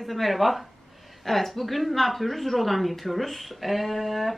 Herkese merhaba. Evet, bugün ne yapıyoruz? Rodan yapıyoruz. Ee,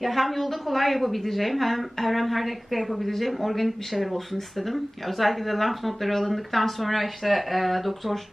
ya hem yolda kolay yapabileceğim hem her an her dakika yapabileceğim organik bir şeyler olsun istedim. Ya özellikle de lenf notları alındıktan sonra işte e, doktorlar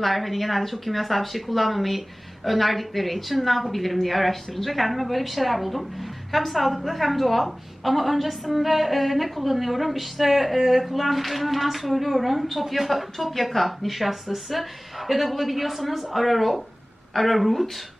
hani genelde çok kimyasal bir şey kullanmamayı önerdikleri için ne yapabilirim diye araştırınca kendime böyle bir şeyler buldum. Hem sağlıklı hem doğal. Ama öncesinde e, ne kullanıyorum? İşte e, kullandıklarımı hemen söylüyorum. Topyaka, topyaka nişastası ya da bulabiliyorsanız araro, ararut,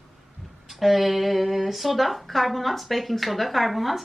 e, soda, karbonat, baking soda, karbonat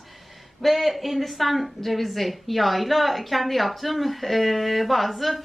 ve Hindistan cevizi yağıyla kendi yaptığım e, bazı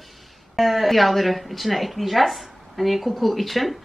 e, yağları içine ekleyeceğiz. Hani koku için.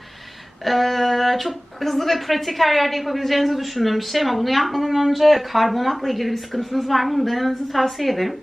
Ee, çok hızlı ve pratik her yerde yapabileceğinizi düşündüğüm bir şey ama bunu yapmadan önce karbonatla ilgili bir sıkıntınız var mı? Bunu denemenizi tavsiye ederim.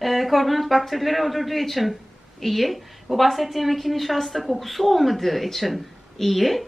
Ee, karbonat bakterileri öldürdüğü için iyi. Bu bahsettiğim iki nişasta kokusu olmadığı için iyi.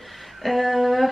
Ee,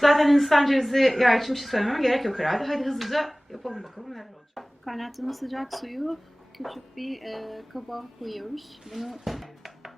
zaten Hindistan cevizi yağı için bir şey söylememe gerek yok herhalde. Hadi hızlıca yapalım bakalım neler olacak. Kaynattığımız sıcak suyu küçük bir e, kaba koyuyoruz. Bunu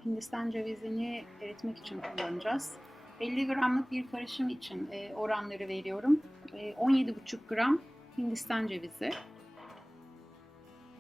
Hindistan cevizini eritmek için kullanacağız. 50 gramlık bir karışım için e, oranları veriyorum. E, 17,5 gram Hindistan cevizi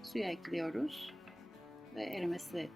suya ekliyoruz ve erimesini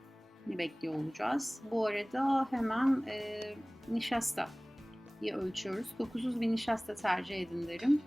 bekliyor olacağız. Bu arada hemen e, nişasta ölçüyoruz. Kokusuz bir nişasta tercih edin derim.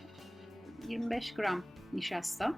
25 gram nişasta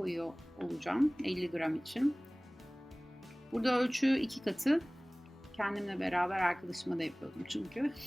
koyuyor olacağım 50 gram için. Burada ölçü iki katı. Kendimle beraber arkadaşıma da yapıyordum çünkü.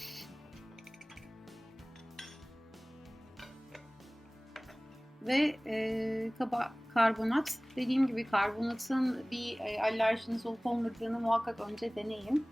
Ve e, kaba karbonat. Dediğim gibi karbonatın bir e, alerjiniz olup olmadığını muhakkak önce deneyin.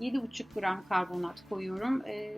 7,5 gram karbonat koyuyorum. E,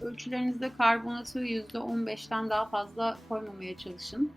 ölçülerinizde karbonatı %15'ten daha fazla koymamaya çalışın.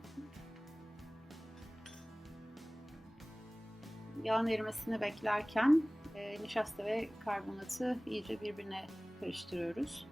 Yağın erimesini beklerken e, nişasta ve karbonatı iyice birbirine karıştırıyoruz.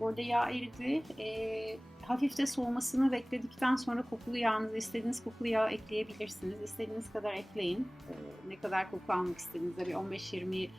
Bu arada yağ eridi. E, hafif de soğumasını bekledikten sonra kokulu yağınızı istediğiniz kokulu yağ ekleyebilirsiniz. İstediğiniz kadar ekleyin. E, ne kadar koku almak istediğinizde bir 15-20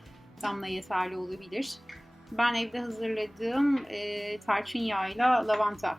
damla yeterli olabilir. Ben evde hazırladığım e, tarçın yağıyla lavanta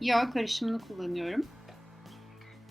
yağ karışımını kullanıyorum.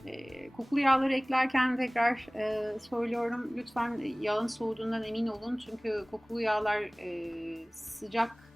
E, kokulu yağları eklerken tekrar e, söylüyorum lütfen yağın soğuduğundan emin olun çünkü kokulu yağlar e, sıcak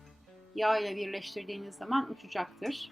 yağ ile birleştirdiğiniz zaman uçacaktır.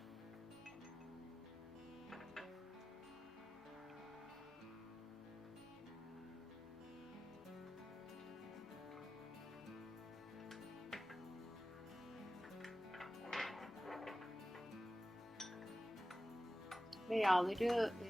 Ve yağları e,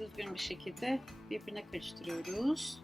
düzgün bir şekilde birbirine karıştırıyoruz.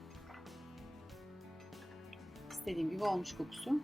İstediğim gibi olmuş kokusu.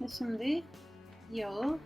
Ve şimdi yağı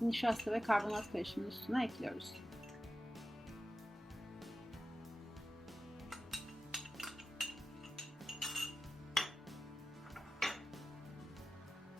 nişasta ve karbonat karışımının üstüne ekliyoruz.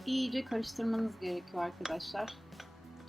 İyice karıştırmanız gerekiyor arkadaşlar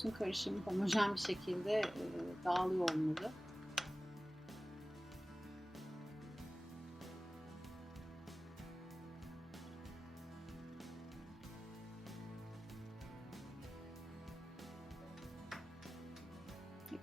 bütün karışım homojen bir şekilde e, dağılıyor olmalı.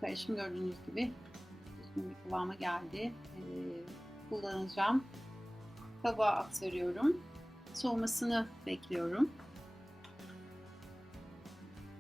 Karışım gördüğünüz gibi düzgün bir kıvama geldi. E, kullanacağım. Kaba aktarıyorum. Soğumasını bekliyorum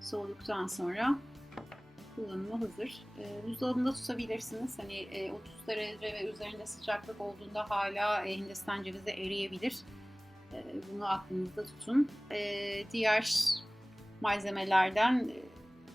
soğuduktan sonra kullanıma hazır. E, buzdolabında tutabilirsiniz. Hani e, 30 derece ve üzerinde sıcaklık olduğunda hala e, Hindistan cevizi eriyebilir. E, bunu aklınızda tutun. E, diğer malzemelerden e,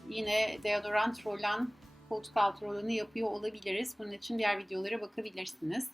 yine deodorant rolan, koltuk altı rolanı yapıyor olabiliriz. Bunun için diğer videolara bakabilirsiniz.